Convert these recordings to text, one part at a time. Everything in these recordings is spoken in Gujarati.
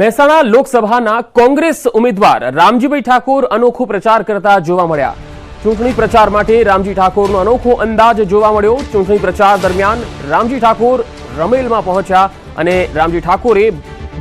મહેસાણા લોકસભાના કોંગ્રેસ ઉમેદવાર રામજીભાઈ ઠાકોર અનોખો પ્રચાર કરતા જોવા મળ્યા. ચૂંટણી પ્રચાર માટે રામજી ઠાકોરનો અનોખો અંદાજ જોવા મળ્યો. ચૂંટણી પ્રચાર દરમિયાન રામજી ઠાકોર રમેલમાં પહોંચ્યા અને રામજી ઠાકોરે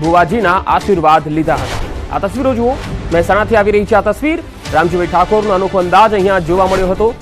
ભુવાજીના આશીર્વાદ લીધા હતા. આ તસવીરો જુઓ. મહેસાણાથી આવી રહી છે આ તસવીર. રામજીભાઈ ઠાકોરનો અનોખો અંદાજ અહીંયા જોવા મળ્યો હતો.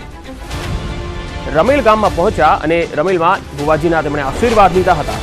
રમેલ ગામમાં પહોંચ્યા અને રમેલમાં ભુવાજીના તેમણે આશીર્વાદ લીધા હતા.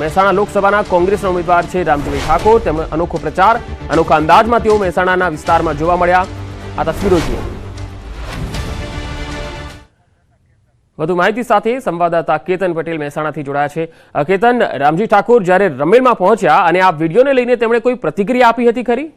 મહેસાણા લોકસભાના કોંગ્રેસના ઉમેદવાર છે રામજીભાઈ ઠાકોર. તેમણે અનોખો પ્રચાર, અનોખા અંદાજમાં તેઓ મહેસાણાના વિસ્તારમાં જોવા મળ્યા. આ તસવીરો જુઓ. વધુ માહિતી સાથે સંવાદદાતા કેતન પટેલ મહેસાણાથી જોડાયા છે. કેતન, રામજી ઠાકોર જ્યારે રમેલમાં પહોંચ્યા અને આ વિડીયોને લઈને તેમણે કોઈ પ્રતિક્રિયા આપી હતી ખરી?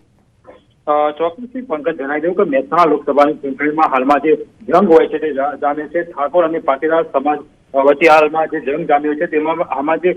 ચોક્કસથી પંકજ જણાવી દઉં કે મહેસાણા લોકસભાની ચૂંટણીમાં હાલમાં જે જંગ હોય છે તે જામે છે. ઠાકોર અને પાટીદાર સમાજ વચ્ચે હાલમાં જે જંગ જામ્યો છે, તેમાં આમાં જે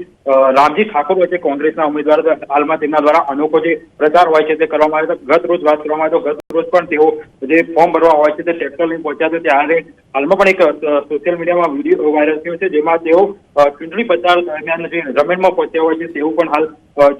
રામજી ઠાકોર વચ્ચે કોંગ્રેસના ઉમેદવાર હાલમાં તેમના દ્વારા અનોખો જે પ્રચાર હોય છે તે કરવામાં આવ્યો હતો. ગત રોજ વાત કરવામાં આવે તો ગત રોજ પણ તેઓ જે ફોર્મ ભરવા હોય છે તે ટ્રેક્ટર લઈને પહોંચ્યા હતા. ત્યારે હાલમાં પણ એક સોશિયલ મીડિયામાં વીડિયો વાયરલ થયો છે, જેમાં તેઓ ચૂંટણી પ્રચાર દરમિયાન જે રમેનમાં પહોંચ્યા હોય છે, તેવું પણ હાલ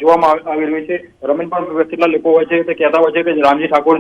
જોવામાં આવી રહ્યું છે. રમેન પણ કેટલા લોકો હોય છે તે કહેતા હોય છે કે રામજી ઠાકોર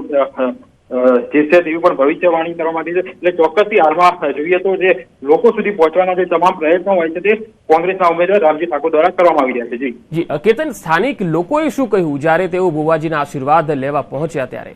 અ, છે તેવી પણ ભવિષ્યવાણી કરવા માટે છે. એટલે ચોક્કસથી હાલમાં જોઈએ તો જે લોકો સુધી પહોંચવાના જે તમામ પ્રયત્નો હોય છે તે કોંગ્રેસના ઉમેદવાર રામજી ઠાકોર દ્વારા કરવામાં આવી રહ્યા છે. જી. જી કેતન સ્થાનિક લોકોએ શું કહ્યું જ્યારે તેઓ ભુવાજીના આશીર્વાદ લેવા પહોંચ્યા ત્યારે?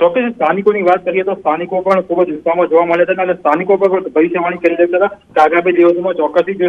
ચોક્કસ સ્થાનિકોની વાત કરીએ તો સ્થાનિકો પણ ખૂબ જ ઉત્સાહમાં જોવા મળે છે અને સ્થાનિકો પણ ભવિષ્યવાણી કરી રહ્યા હતા. કે આગામી દિવસોમાં ચોક્કસથી જે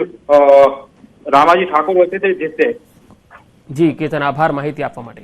રામાજી ઠાકોર વચ્ચે તે જીતશે. જી કેતન આભાર માહિતી આપવા માટે.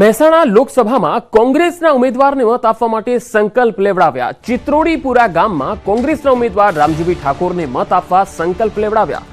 મહેસાણા લોકસભામાં કોંગ્રેસના ઉમેદવારને મત આપવા માટે સંકલ્પ લેવડાવ્યા. ચિત્રોડીપુરા ગામમાં કોંગ્રેસના ઉમેદવાર રામજીભાઈ ઠાકોરને મત આપવા સંકલ્પ લેવડાવ્યા.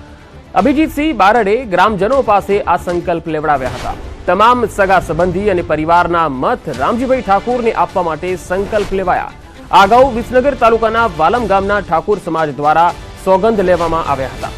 અભિજીતસિંહ બારડે ગ્રામજનો પાસે આ સંકલ્પ લેવડાવ્યા હતા. તમામ સગા સંબંધી અને પરિવારના મત રામજીભાઈ ઠાકોરને આપવા માટે સંકલ્પ લેવાયા. અગાઉ વિસનગર તાલુકાના વાલમ ગામના ઠાકોર સમાજ દ્વારા સોગંદ લેવામાં આવ્યા હતા.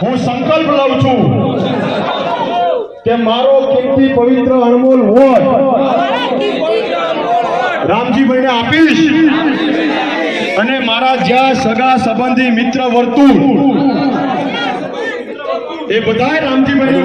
હું સંકલ્પ લઉં છું કે મારો કિંમતી પવિત્ર અણમોલ વોટ રામજીભાઈને આપીશ અને મારા જ્યાં સગા સંબંધી મિત્ર વર્તુળ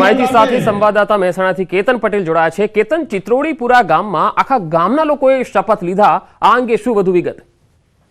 માહિતી સાથે સંવાદદાતા મહેસાણાથી કેતન પટેલ જોડાયા છે. કેતન ચિત્રોડીપુરા ગામમાં આખા ગામના લોકોએ શપથ લીધા. આ અંગે શું વધુ વિગત?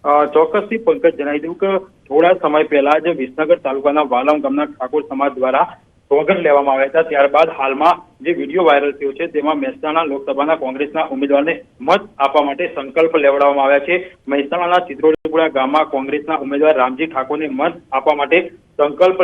ચોક્કસ ચોક્કસથી પંકજ જણાવી દઉં કે થોડા સમય પહેલા જ વિસનગર તાલુકાના વાલમ ગામના ઠાકોર સમાજ દ્વારા સોગંદ લેવામાં આવ્યા હતા. ત્યારબાદ હાલમાં જે વીડિયો વાયરલ થયો છે, તેમાં મહેસાણા લોકસભાના કોંગ્રેસના ઉમેદવારને મત આપવા માટે સંકલ્પ લેવડાવવામાં આવ્યા છે. મહેસાણાના ચિત્રોડીપુરા ગામમાં કોંગ્રેસના ઉમેદવાર રામજી ઠાકોરને મત આપવા માટે સંકલ્પ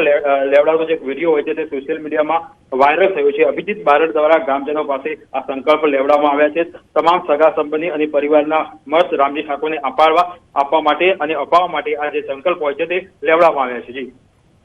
લેવડાવતો જે વીડિયો હોય છે, તે સોશિયલ મીડિયામાં વાયરલ થયો છે. અભિજીત બારડ દ્વારા ગામજનો પાસે આ સંકલ્પ લેવડાવવામાં આવ્યા છે. તમામ સગા સંબંધી અને પરિવારના મત રામજી ઠાકોરને અપાડવા, આપવા માટે અને અપાવવા માટે આ જે સંકલ્પ હોય છે, તે લેવડાવવામાં આવ્યા છે. જી.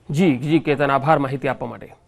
જી જી, કેતન, આભાર માહિતી આપવા માટે.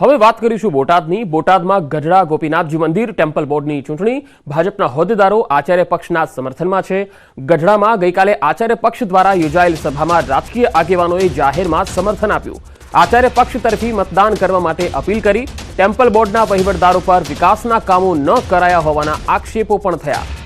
હવે વાત કરીશું બોટાદની. બોટાદમાં ગઢડા ગોપીનાથજી મંદિર, ટેમ્પલ બોર્ડની ચૂંટણી ભાજપના હોદ્દેદારો આચાર્ય પક્ષના સમર્થનમાં છે. ગઢડામાં ગઈકાલે આચાર્ય પક્ષ દ્વારા યોજાયેલ સભામાં રાજકીય આગેવાનોએ જાહેરમાં સમર્થન આપ્યું. આચાર્ય પક્ષ તરફી મતદાન કરવા માટે અપીલ કરી. ટેમ્પલ બોર્ડના વહીવટદારો પર વિકાસના કામો ન કરાયા હોવાના આક્ષેપો પણ થયા.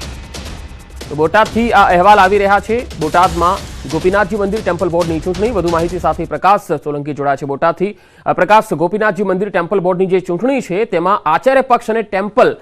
બોટાદથી આ અહેવાલ આવી રહ્યા છે. બોટાદમાં ગોપીનાથજી મંદિર ટેમ્પલ બોર્ડની ચૂંટણી. વધુ માહિતી સાથે પ્રકાશ સોલંકી જોડાયા છે બોટાદથી. પ્રકાશ, ગોપીનાથજી મંદિર ટેમ્પલ બોર્ડની જે ચૂંટણી છે, તેમાં આચાર્ય પક્ષ અને ટેમ્પલ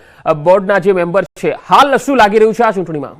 બોર્ડના જે મેમ્બર છે, હાલ શું લાગી રહ્યું છે આ ચૂંટણીમાં?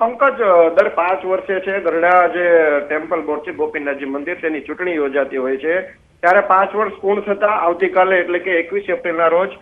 પંકજ દર પાંચ વર્ષે છે, ગરડા જે ટેમ્પલ બોર્ડ છે, ગોપીનાથજી મંદિર, તેની ચૂંટણી યોજાતી હોય છે. ત્યારે પાંચ વર્ષ પૂર્ણ થતા આવતીકાલે, એટલે કે એકવીસ એપ્રિલના રોજ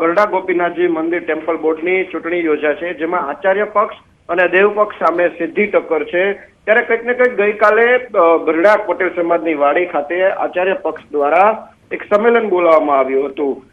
ગરડા ગોપીનાથજી મંદિર ટેમ્પલ બોર્ડની ચૂંટણી યોજાશે જેમાં આચાર્ય પક્ષ અને દેવ પક્ષ સામે સીધી ટક્કર છે. ત્યારે કંઈક ને કંઈક ગઈકાલે ગરડા પટેલ સમાજની વાડી ખાતે આચાર્ય પક્ષ દ્વારા એક સંમેલન બોલાવવામાં આવ્યું હતું.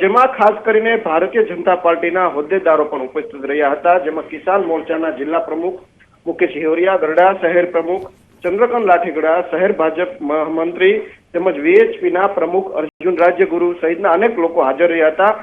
જેમાં ખાસ કરીને ભારતીય જનતા પાર્ટીના હોદ્દેદારો પણ ઉપસ્થિત રહ્યા હતા, જેમાં કિસાન મોરચાના જિલ્લા પ્રમુખ મુકેશ હિવરિયા, ગરડા શહેર પ્રમુખ ચંદ્રકાંત લાઠીગડા, શહેર ભાજપ મ- મંત્રી તેમજ વીએચપીના પ્રમુખ અર્જુન રાજ્યગુરુ સહિતના અનેક લોકો હાજર રહ્યા હતા.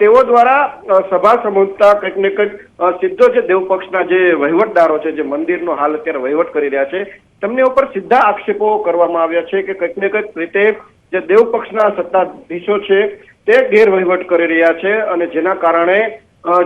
તેઓ દ્વારા સભા સંબોધતા કંઈક ને કંઈક સીધો જે દેવપક્ષના જે વહીવટદારો છે, જે મંદિરનો હાલ અત્યારે વહીવટ કરી રહ્યા છે, તેમની ઉપર સીધા આક્ષેપો કરવામાં આવ્યા છે કે કંઈક ને કંઈક રીતે જે દેવ પક્ષના સત્તાધીશો છે, તે ગેરવહીવટ કરી રહ્યા છે અને જેના કારણે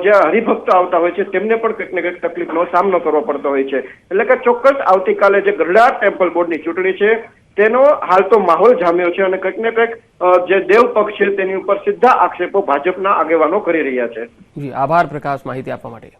જે હરિભક્તો આવતા હોય છે, તેમને પણ કંઈક ને કંઈક તકલીફનો સામનો કરવો પડતો હોય છે. એટલે કે ચોક્કસ આવતીકાલે જે ગરડા ટેમ્પલ બોર્ડની ચૂંટણી છે તેનો હાલ તો માહોલ જામ્યો છે અને કંઈક ને કંઈક જે દેવ પક્ષ છે તેની ઉપર સીધા આક્ષેપો ભાજપના આગેવાનો કરી રહ્યા છે. જી આભાર પ્રકાશ માહિતી આપવા માટે.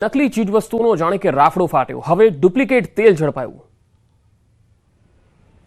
નકલી ચીજવસ્તુઓનો જાણે કે રાફડો ફાટ્યો. હવે ડુપ્લિકેટ તેલ ઝડપાયું.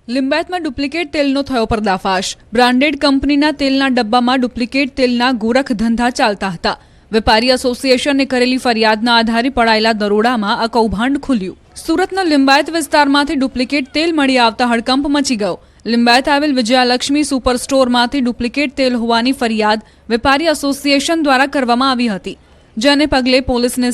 લિંબાયતમાં ડુપ્લિકેટ તેલનો થયો પર્દાફાશ. બ્રાન્ડેડ કંપનીના તેલના ડબ્બામાં ડુપ્લિકેટ તેલના ગોરખ ધંધા ચાલતા હતા. વેપારી એસોસિએશને કરેલી ફરિયાદના આધારે પડાયેલા દરોડામાં આ કૌભાંડ ખુલ્યું. સુરતના લિંબાયત વિસ્તારમાંથી ડુપ્લિકેટ તેલ મળી આવતા હડકંપ મચી ગયો. લિંબાયત આવેલ વિજયાલક્ષ્મી સુપર સ્ટોરમાંથી ડુપ્લિકેટ તેલ હોવાની ફરિયાદ વેપારી એસોસિએશન દ્વારા કરવામાં આવી હતી, જેને પગલે પોલીસને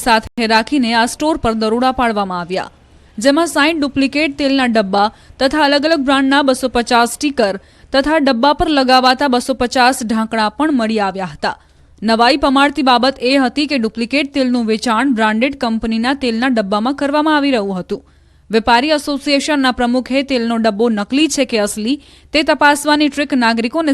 સાથે રાખીને આ સ્ટોર પર દરોડા પાડવામાં આવ્યા. જેમાં સાઈઠ ડુપ્લિકેટ તેલના ડબ્બા તથા અલગ અલગ બ્રાન્ડના બસો પચાસ સ્ટીકર તથા ડબ્બા પર લગાવાતા બસો પચાસ ઢાંકણા પણ મળી આવ્યા હતા. નવાઈ પમાડતી બાબત એ હતી કે ડુપ્લિકેટ તેલનું વેચાણ બ્રાન્ડેડ કંપનીના તેલના ડબ્બામાં કરવામાં આવી રહ્યું હતું. વેપારી એસોસિએશનના પ્રમુખે તેલનો ડબ્બો નકલી છે કે અસલી તે તપાસવાની ટ્રીક નાગરિકોને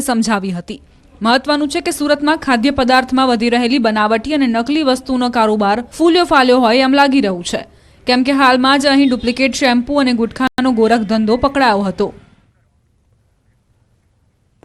સમજાવી હતી. મહત્વનું છે કે સુરતમાં ખાદ્ય પદાર્થમાં વધી રહેલી બનાવટી અને નકલી વસ્તુનો કારોબાર ફૂલ્યો ફાલ્યો હોય એમ લાગી રહ્યું છે. કેમ કે હાલમાં જ અહીં ડુપ્લિકેટ શેમ્પૂ અને ગુટખાનો ગોરખ ધંધો પકડાયો હતો.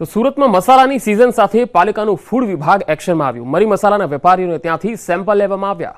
તો સુરતમાં મસાલાની સિઝન સાથે પાલિકાનું ફૂડ વિભાગ એક્શનમાં આવ્યું. મરી મસાલાના વેપારીઓને ત્યાંથી સેમ્પલ લેવામાં આવ્યા.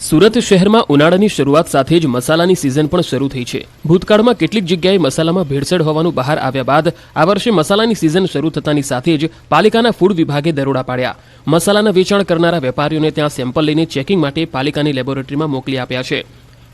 સુરત શહેરમાં ઉનાળાની શરૂઆત સાથે જ મસાલાની સિઝન પણ શરૂ થઈ છે. ભૂતકાળમાં કેટલીક જગ્યાએ મસાલામાં ભેળસેળ હોવાનું બહાર આવ્યા બાદ આ વર્ષે મસાલાની સિઝન શરૂ થતાની સાથે જ પાલિકાના ફૂડ વિભાગે દરોડા પાડ્યા. મસાલાના વેચાણ કરનારા વેપારીઓને ત્યાં સેમ્પલ લઈને ચેકિંગ માટે પાલિકાની લેબોરેટરીમાં મોકલી આપ્યા છે.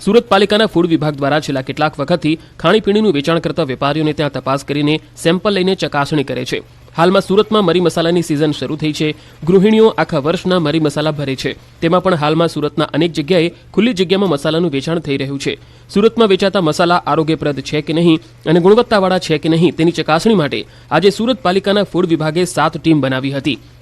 સુરત પાલિકાના ફૂડ વિભાગ દ્વારા છેલ્લા કેટલાક વખતથી ખાણીપીણીનું વેચાણ કરતા વેપારીઓને ત્યાં તપાસ કરીને સેમ્પલ લઈને ચકાસણી કરે છે. હાલમાં સુરતમાં મરી મસાલાની સિઝન શરૂ થઈ છે. ગૃહિણીઓ આખા વર્ષના મરી મસાલા ભરે છે. તેમાં પણ હાલમાં સુરતના અનેક જગ્યાએ ખુલ્લી જગ્યામાં મસાલાનું વેચાણ થઈ રહ્યું છે. સુરતમાં વેચાતા મસાલા આરોગ્યપ્રદ છે કે નહીં અને ગુણવત્તાવાળા છે કે નહીં તેની ચકાસણી માટે આજે સુરત પાલિકાના ફૂડ વિભાગે સાત ટીમ બનાવી હતી.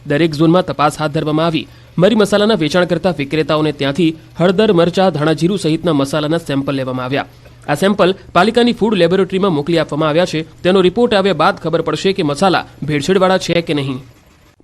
દરેક ઝોનમાં તપાસ હાથ ધરવામાં આવી. મરી મસાલાના વેચાણ કરતા વિક્રેતાઓને ત્યાંથી હળદર, મરચા, ધાણા જીરું સહિતના મસાલાના સેમ્પલ લેવામાં આવ્યા. આ સેમ્પલ પાલિકાની ફૂડ લેબોરેટરીમાં મોકલી આપવામાં આવ્યા છે. તેનો રિપોર્ટ આવ્યા બાદ ખબર પડશે કે મસાલા ભેળસેળવાળા છે કે નહીં.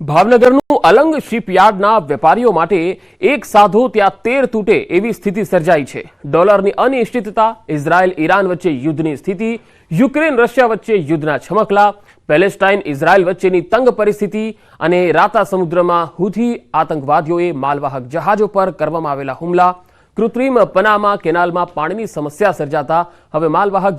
ભાવનગરનું અલંગ શિપયાર્ડના વેપારીઓ માટે એક સાધુ ત્યાં તેર તૂટે એવી સ્થિતિ સર્જાઈ છે. ડોલરની અનિશ્ચિતતા, ઇઝરાયલ ઈરાન વચ્ચે યુદ્ધની સ્થિતિ, યુક્રેન રશિયા વચ્ચે યુદ્ધના છમકલા, પેલેસ્ટાઇન ઇઝરાયલ વચ્ચેની તંગ પરિસ્થિતિ અને રાતા સમુદ્રમાં હુથી આતંકવાદીઓએ માલવાહક જહાજો પર કરવામાં આવેલા હુમલા કૃત્રિમ પનામા, કેનાલમાં પાણીની સમસ્યા સર્જાતા હવે માલવાહક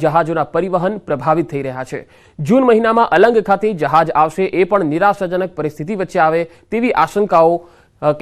જહાજોના પરિવહન પ્રભાવિત થઈ રહ્યા છે. જૂન મહિનામાં અલંગ ખાતે જહાજ આવશે એ પણ નિરાશાજનક પરિસ્થિતિ વચ્ચે આવે તેવી આશંકાઓ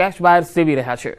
કેશ બાયર સેવી રહ્યા છે.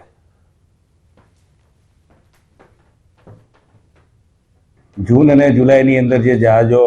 જૂન અને જુલાઈની અંદર જે જહાજો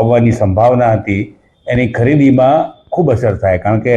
આવવાની સંભાવના હતી, એની ખરીદીમાં ખૂબ અસર થાય. કારણ કે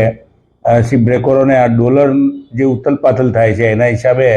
શિપ બ્રેકરોને આ ડોલર જે ઉથલ પાથલ થાય છે, એના હિસાબે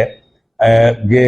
જે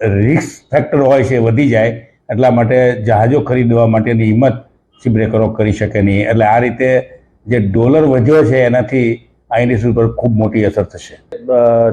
રિસ્ક ફેક્ટર હોય છે વધી જાય, એટલા માટે જહાજો ખરીદવા માટેની હિંમત શિબ્રેકરો કરી શકે નહીં. એટલે આ રીતે જે ડોલર વધ્યો છે, એનાથી આ ઇન્ડસ્ટ્રી પર ખૂબ મોટી અસર થશે.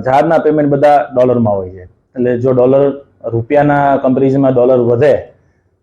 જહાજના પેમેન્ટ બધા ડોલરમાં હોય છે. એટલે જો ડોલર રૂપિયાના કમ્પેરિઝનમાં ડોલર વધે,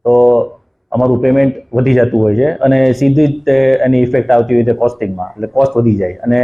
તો અમારું પેમેન્ટ વધી જતું હોય છે અને સીધી જ એની ઇફેક્ટ આવતી હોય છે કોસ્ટિંગમાં એટલે કોસ્ટ વધી જાય અને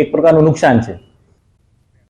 એક પ્રકારનું નુકસાન છે.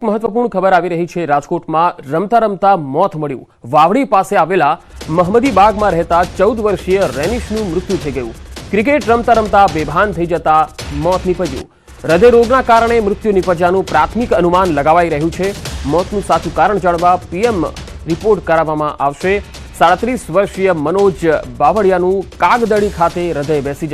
મહત્વપૂર્ણ ખબર આવી રહી છે. રાજકોટમાં રમતા રમતા મોત મળ્યું. વાવડી પાસે આવેલા મહમદી બાગમાં રહેતા ચૌદ વર્ષીય રેનિશનું મૃત્યુ થઈ ગયું. ક્રિકેટ રમતા રમતા બેભાન થઈ જતા મોત નીપજ્યું. હૃદયરોગના કારણે મૃત્યુ નીપજ્યાનું પ્રાથમિક અનુમાન લગાવાઈ રહ્યું છે. મોતનું સાચું કારણ જાણવા પીએમ રિપોર્ટ કરાવવામાં આવશે. સાડત્રીસ વર્ષીય મનોજ બાવળિયાનું કાગદડી ખાતે હૃદય બેસી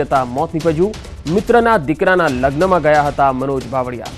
જતા મોત નીપજ્યું. મિત્રના દીકરાના લગ્નમાં ગયા હતા મનોજ બાવળિયા.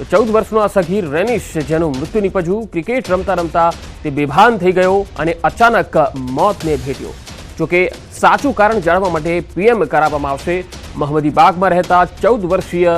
તો ચૌદ વર્ષનો આ સગીર રેનિશ જેનું મૃત્યુ નીપજ્યું. ક્રિકેટ રમતા રમતા તે બેભાન થઈ ગયો અને અચાનક મોતને ભેટ્યો. જોકે સાચું કારણ જાણવા માટે પીએમ કરાવવામાં આવશે. મહમદી બાગમાં રહેતા ચૌદ વર્ષીય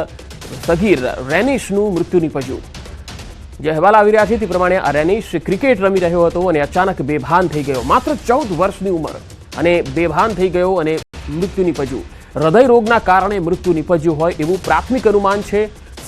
સગીર રેનિશનું મૃત્યુ નીપજ્યું. જે અહેવાલ આવી રહ્યા છે તે પ્રમાણે આ રેનિશ ક્રિકેટ રમી રહ્યો હતો અને અચાનક બેભાન થઈ ગયો. માત્ર ચૌદ વર્ષની ઉંમર અને બેભાન થઈ ગયો અને મૃત્યુ નીપજ્યું. હૃદય રોગના કારણે મૃત્યુ નીપજ્યું હોય એવું પ્રાથમિક અનુમાન છે.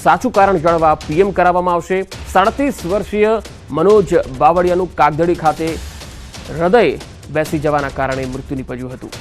સાચું કારણ જાણવા પીએમ કરાવવામાં આવશે. સાડત્રીસ વર્ષીય મનોજ બાવળિયાનું કાગદડી ખાતે હૃદય બેસી જવાના કારણે મૃત્યુ નીપજ્યું હતું.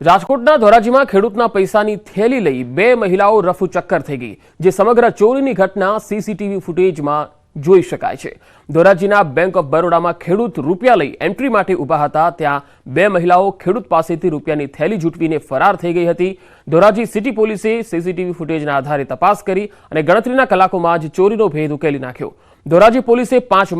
રાજકોટના ધોરાજીમાં ખેડૂતના પૈસાની થેલી લઈ બે મહિલાઓ રફુ ચક્કર થઈ ગઈ, જે સમગ્ર ચોરીની ઘટના સીસીટીવી ફૂટેજમાં જોઈ શકાય છે. ધોરાજીના બેંક ઓફ બરોડામાં ખેડૂત રૂપિયા લઈ એન્ટ્રી માટે ઊભા હતા, ત્યાં બે મહિલાઓ ખેડૂત પાસેથી રૂપિયાની થેલી જૂટવીને ફરાર થઈ ગઈ હતી. ધોરાજી સિટી પોલીસે સીસીટીવી ફૂટેજના આધારે તપાસ કરી અને ગણતરીના કલાકોમાં જ ચોરીનો ભેદ ઉકેલી નાખ્યો. ધોરાજી પોલીસે પાંચ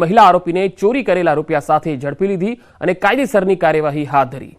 મહિલા આરોપીને ચોરી કરેલા રૂપિયા સાથે ઝડપી લીધી અને કાયદેસરની કાર્યવાહી હાથ ધરી.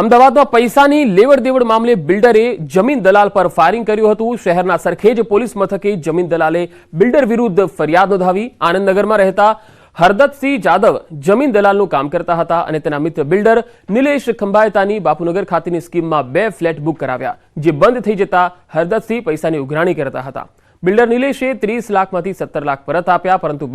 અમદાવાદમાં પૈસાની લેવડ દેવડ મામલે બિલ્ડરે જમીન દલાલ પર ફાયરિંગ કર્યું હતું. શહેરના સરખેજ પોલીસ મથકે જમીન દલાલે બિલ્ડર વિરુદ્ધ ફરિયાદ નોંધાવી. આનંદનગરમાં રહેતા હરદતસિંહ જાદવ જમીન દલાલનું કામ કરતા હતા અને તેના મિત્ર બિલ્ડર નિલેશ ખંભાયતાની બાપુનગર ખાતેની સ્કીમમાં બે ફ્લેટ બુક કરાવ્યા, જે બંધ થઈ જતા હરદતસિંહ પૈસાની ઉઘરાણી કરતા હતા. બિલ્ડર નિલેશે ત્રીસ લાખમાંથી સત્તર લાખ પરત આપ્યા, પરંતુ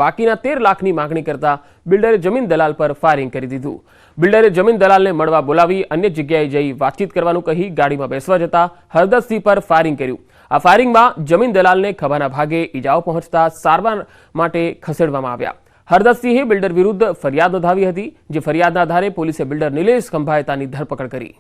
બાકીના તેર લાખની માંગણી કરતા બિલ્ડરે જમીન દલાલ પર ફાયરિંગ કરી દીધું. બિલ્ડરે જમીન દલાલને મળવા બોલાવી અન્ય જગ્યાએ જઈ વાતચીત કરવાનું કહી ગાડીમાં બેસવા જતા હરદતસિંહ પર ફાયરિંગ કર્યું. આ ફાયરિંગમાં જમીન દલાલને ખભાના ભાગે ઈજાઓ પહોંચતા સારવાર માટે ખસેડવામાં આવ્યા. હરદતસિંહે બિલ્ડર વિરુદ્ધ ફરિયાદ નોંધાવી હતી, જે ફરિયાદના આધારે પોલીસે બિલ્ડર નિલેશ ખંભાયતાની ધરપકડ કરી.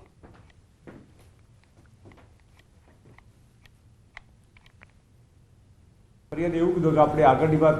ફરિયાદ એવું કીધું કે આપણે આગળની વાત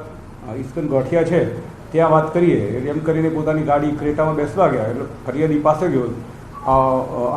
ઈસ્કન ગોઠિયા છે. ત્યાં વાત કરીએ, એમ કરીને પોતાની ગાડી ક્રેટામાં બેસવા ગયા. એટલે ફરિયાદી પાસે ગયો.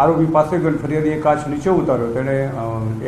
આરોપી પાસે ગયો અને ફરિયાદીએ કાચ નીચે ઉતાર્યો. તેણે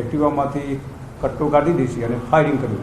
એક્ટિવામાંથી કટ્ટો કાઢી દીધી અને ફાયરિંગ કર્યું.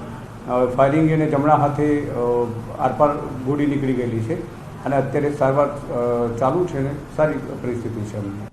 ફાયરિંગ એને જમણા હાથે આરપાર ગોળી નીકળી ગયેલી છે. અને અત્યારે સારવાર ચાલુ છે ને સારી પરિસ્થિતિ છે એમની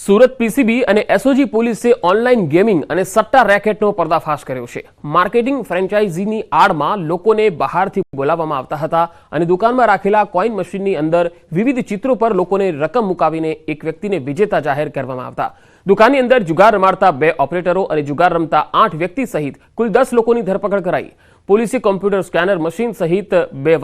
સુરત પીસીબી અને એસઓજી પોલીસે ઓનલાઈન ગેમિંગ અને સટ્ટા રેકેટનો પર્દાફાશ કર્યો છે. માર્કેટિંગ ફ્રેન્ચાઇઝીની આડમાં લોકોને બહારથી બોલાવવામાં આવતા હતા અને દુકાનમાં રાખેલા કોઈન મશીનની અંદર વિવિધ ચિત્રો પર લોકોને રકમ મુકાવીને એક વ્યક્તિને વિજેતા જાહેર કરવામાં આવતા. દુકાનની અંદર જુગાર રમાડતા બે ઓપરેટરો અને જુગાર રમતા આઠ વ્યક્તિ સહિત કુલ દસ લોકોની ધરપકડ કરાઈ. પોલીસે કોમ્પ્યુટર સ્કેનર મશીન સહિત બે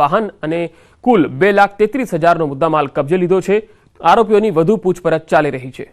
વાહન અને કુલ બે લાખ તેત્રીસ હજારનો મુદ્દામાલ કબજે લીધો છે. આરોપીઓની વધુ પૂછપરછ ચાલી રહી છે.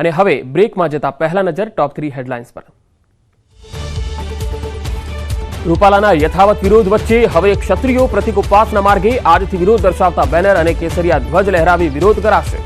અને હવે બ્રેકમાં જતા પહેલા નજર ટોપ થ્રી હેડલાઇન્સ પર. રૂપાલાના યથાવત વિરોધ વચ્ચે હવે ક્ષત્રિયો પ્રતિક ઉપવાસના માર્ગે આજથી વિરોધ દર્શાવતા બેનર અને કેસરિયા ધ્વજ લહેરાવી વિરોધ કરાશે.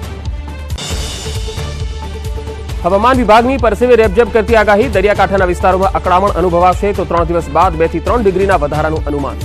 હવામાન વિભાગની પરસેવે રેબજેબ કરતી આગાહી દરિયાકાંઠાના વિસ્તારોમાં અકળામણ અનુભવાશે તો ત્રણ દિવસ બાદ બેથી ત્રણ ડિગ્રીના વધારાનું અનુમાન.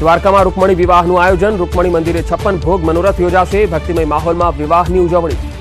દ્વારકામાં રૂકમણી વિવાહનું આયોજન. રૂકમણી મંદિરે છપ્પન ભોગ મનોરથ યોજાશે. ભક્તિમય માહોલમાં વિવાહની ઉજવણી.